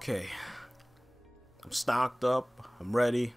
Okay. I'm stocked up. I'm ready.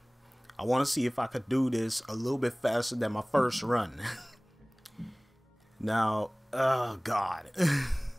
I want to see if I could do this a little bit faster than my first run. now, oh god.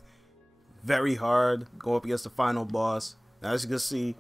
Very hard. Go up against the final boss. Now, as you can see,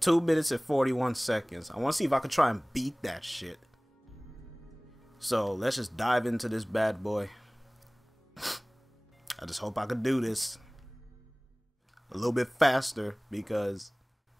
2 minutes and 41 seconds. I want to see if I can try and beat that shit. So, let's just dive into this bad boy. I just hope I could do this a little bit faster because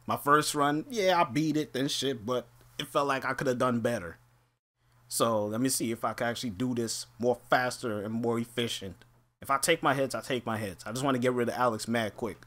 my first run, yeah, I beat it and shit, but it felt like I could have done better. So let me see if I can actually do this more faster and more efficient. If I take my hits, I take my hits. I just want to get rid of Alex mad quick.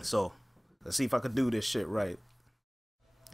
So let's see if I could do this shit right.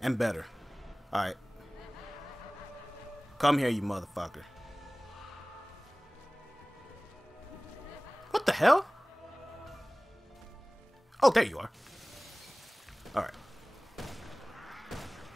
And better. Alright. Come here, you motherfucker. What the hell? Oh, there you are. Alright.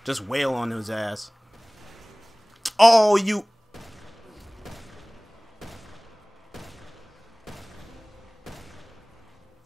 Just wail on his ass. Oh, you...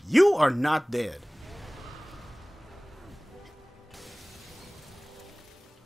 You are not dead.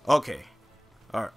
Okay. Alright.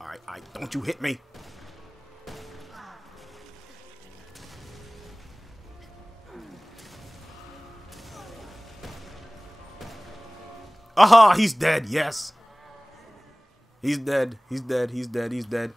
Alright, alright. Don't you hit me. Aha, he's dead. Yes. He's dead. He's dead. He's dead. He's dead.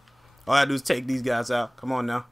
All I do is take these guys out. Come on now.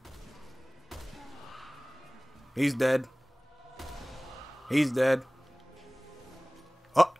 He's dead. He's dead. Oh.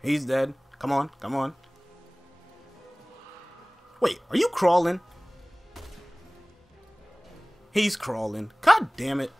He's dead. Come on. Come on. Wait, are you crawling? He's crawling. God damn it.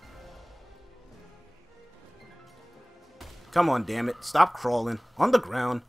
Come on, damn it. Stop crawling. On the ground.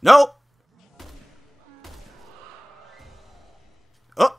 Nope. Oh.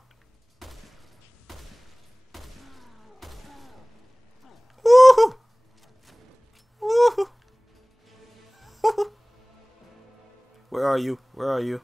Where are you? Where are you?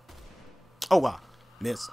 Oh, wow. Miss.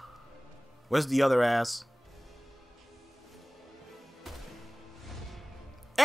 Where's the other ass?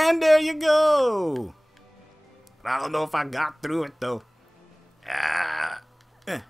And there you go. I don't know if I got through it though. Ah. Eh.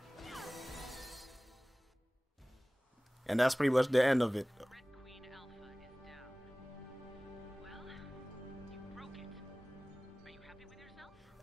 And that's pretty much the end of it.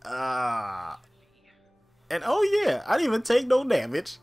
Ah. Uh, and oh yeah, I didn't even take no damage.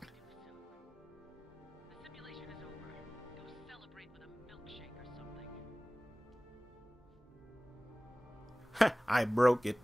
I broke it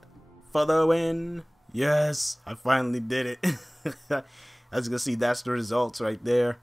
for the win. Yes, I finally did it. As you can see, that's the results right there.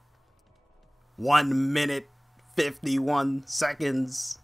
One minute, 51 seconds.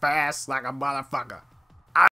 Fast like a motherfucker.